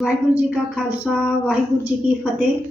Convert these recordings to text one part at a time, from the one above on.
ਵਾਹਿਗੁਰੂ ਜੀ ਕਾ ਖਾਲਸਾ, ਵਾਹਿਗੁਰੂ ਜੀ ਕੀ ਫਤਿਹ।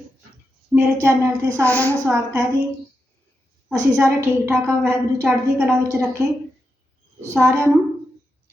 ਮੇਰੇ ਚੈਨਲ ਤੇ ਸਾਰਿਆਂ ਦਾ ਸਵਾਗਤ ਹੈ ਜੀ। ਅਸੀਂ ਸਾਰੇ ਠੀਕ ਠਾਕ ਆ, ਵਾਹਿਗੁਰੂ ਚੜ੍ਹਦੀ ਕਲਾ ਵਿੱਚ ਰੱਖੇ। ਸਾਰਿਆਂ ਨੂੰ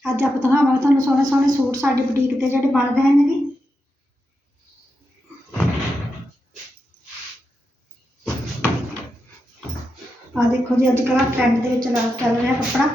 ਅੱਜ ਆਪਾਂ ਦਿਖਾਵਾਂਗੇ ਤੁਹਾਨੂੰ ਸੋਹਣੇ ਸੋਹਣੇ ਸੂਟ ਸਾਡੇ ਬੁਟੀਕ ਤੇ ਜਿਹੜੇ ਬਣ ਰਹੇ ਨੇ ਜੀ ਆ ਦੇਖੋ ਜੀ, ਅੱਜ ਕੱਲ੍ਹ ਟ੍ਰੈਂਡ ਦੇ ਵਿੱਚ ਲੱਗ ਚੱਲ ਰਿਹਾ ਕੱਪੜਾ।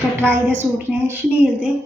ਕਟਰਾਈ ਦੇ ਸੂਟ ਨੇ ਸ਼ਨੀਲ ਦੇ।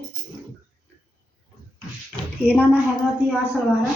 ਇਹਨਾਂ ਨਾਲ ਹੈਗਾ ਤੇ ਆ ਸਲਵਾਰ।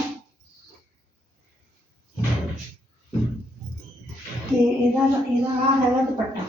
ਤੇ ਇਹਦਾ ਇਹਦਾ ਆ ਹੈਗਾ ਦੁਪੱਟਾ।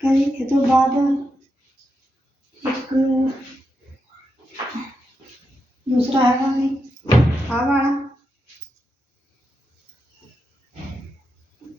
ਠੀਕ ਜੀ ਇਹ ਤੋਂ ਬਾਅਦ ਇੱਕ ਦੂਸਰਾ ਹੈਗਾ ਵੀ, ਆਹ ਵਾਲਾ।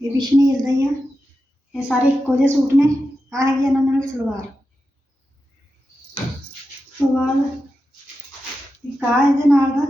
ਇਹ ਵੀ ਸ਼ਨੀਲ ਦਾ ਹੀ ਆ। ਇਹ ਸਾਰੇ ਇੱਕੋ ਜਿਹੇ ਸੂਟ ਨੇ। ਆ ਹੈਗੀ ਇਹਨਾਂ ਨਾਲ ਸਲਵਾਰ। ਸਲਵਾਰ ਇੱਕ ਆ ਇਹਦੇ ਨਾਲ ਦਾ।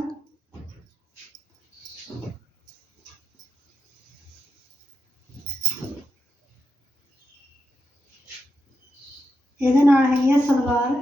ਇਹਦੇ ਨਾਲ ਹੈਗੀ ਆ ਸਲਵਾਰ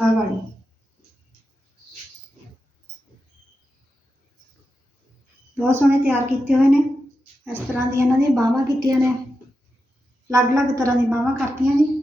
ਆ ਵਾਲੀ। ਬਹੁਤ ਸੋਹਣੇ ਤਿਆਰ ਕੀਤੇ ਹੋਏ ਨੇ। ਇਸ ਤਰ੍ਹਾਂ ਦੀਆਂ ਇਹਨਾਂ ਦੀਆਂ ਬਾਹਾਂ ਕੀਤੀਆਂ ਨੇ। ਅਲੱਗ-ਅਲੱਗ ਤਰ੍ਹਾਂ ਦੀ ਬਾਹਾਂ ਕਰਤੀਆਂ ਜੀ।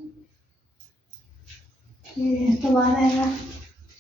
ਤੇ ਇਸ ਤੋਂ ਬਾਅਦ ਹੈਗਾ,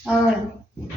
ਆਹ ਵਾਲੀ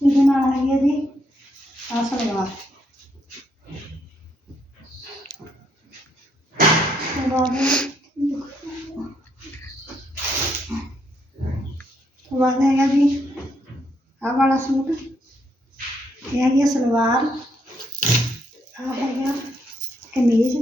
ਇਹਦੇ ਨਾਲ ਹੈਗੀ ਹੈ ਜੀ, ਆਹ ਸਲਵਾਰ। ਉਸ ਤੋਂ ਬਾਅਦ ਹੈਗਾ ਜੀ, ਆਹ ਵਾਲਾ ਸੂਟ। ਇਹ ਹੈਗੀ ਆ ਸਲਵਾਰ ਆਹ ਹੈਗਾ ਕਮੀਜ਼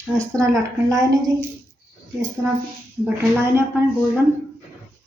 ਇਸ ਤਰ੍ਹਾਂ ਲਟਕਣ ਲਾਏ ਨੇ ਜੀ ਤੇ ਇਸ ਤਰ੍ਹਾਂ ਬਟਨ ਲਾਏ ਨੇ ਆਪਾਂ ਨੇ 골ਡਨ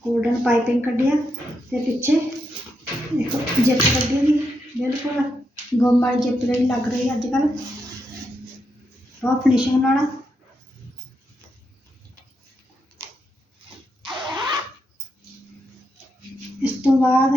골ਡਨ ਪਾਈਪਿੰਗ ਕੱਢੀ ਆ ਤੇ ਪਿੱਛੇ ਦੇਖੋ ਜਿੱਪ ਕੱਢੀ ਵੀ ਬਿਲਕੁਲ ਗੁੰਮ ਵਾਲੀ ਜਿੱਪ ਜਿਹੜੀ ਲੱਗ ਰਹੀ ਅੱਜ ਕੱਲ੍ਹ ਬਹੁਤ ਫਿਨਿਸ਼ਿੰਗ ਨਾਲ ਇਸ ਤੋਂ ਬਾਅਦ,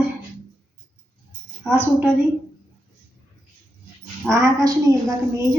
ਆਹ ਸੂਟ ਹੈ ਜੀ। ਆਹ ਹੈ ਕਸ਼ਮੀਰ ਦਾ ਕਮੀਜ਼।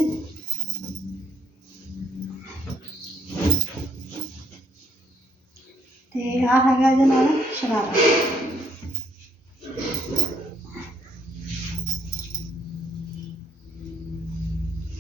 ਤੇ ਆਹ ਹੈਗਾ ਇਹਦੇ ਨਾਲ ਸ਼ਰਾਰਾ।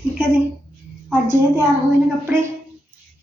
ਠੀਕ ਹੈ ਜੀ। ਅੱਜ ਇਹ ਤਿਆਰ ਹੋਏ ਨੇ ਕੱਪੜੇ।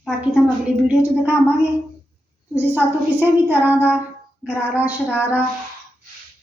ਬਾਕੀ ਤੁਹਾਨੂੰ ਅਗਲੀ ਵੀਡੀਓ 'ਚ ਦਿਖਾਵਾਂਗੇ। ਤੁਸੀਂ ਸਾਤੋਂ ਕਿਸੇ ਵੀ ਤਰ੍ਹਾਂ ਦਾ ਗਰਾਰਾ, ਸ਼ਰਾਰਾ,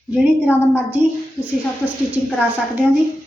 ਜਿਹੜੀ ਤਰ੍ਹਾਂ ਦਾ ਮਰਜ਼ੀ ਤੁਸੀਂ ਸਭ ਤੋਂ ਸਟਿਚਿੰਗ ਕਰਾ ਸਕਦੇ ਹੋ ਜੀ।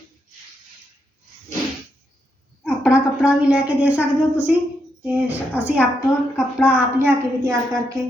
ਆਪਣਾ ਕੱਪੜਾ ਵੀ ਲੈ ਕੇ ਦੇ ਸਕਦੇ ਹੋ ਤੁਸੀਂ ਤੇ ਅਸੀਂ ਆਪ ਕੱਪੜਾ ਆਪ ਲਿਆ ਕੇ ਵੀ ਤਿਆਰ ਕਰਕੇ,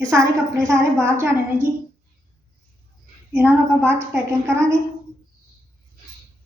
ਇਹ ਸਾਰੇ ਕੱਪੜੇ ਸਾਰੇ ਬਾਹਰ ਜਾਣੇ ਨੇ ਜੀ। ਇਹਨਾਂ ਨੂੰ ਆਪਾਂ ਬਾਅਦ ਚ ਪੈਕਿੰਗ ਕਰਾਂਗੇ।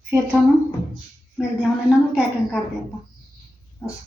ਫਿਰ ਤੁਹਾਨੂੰ ਮਿਲਦੇ ਹਾਂ ਹੁਣ ਇਹਨਾਂ ਨੂੰ ਪੈਕਿੰਗ ਕਰਦੇ ਆਪਾਂ। ਬਸ।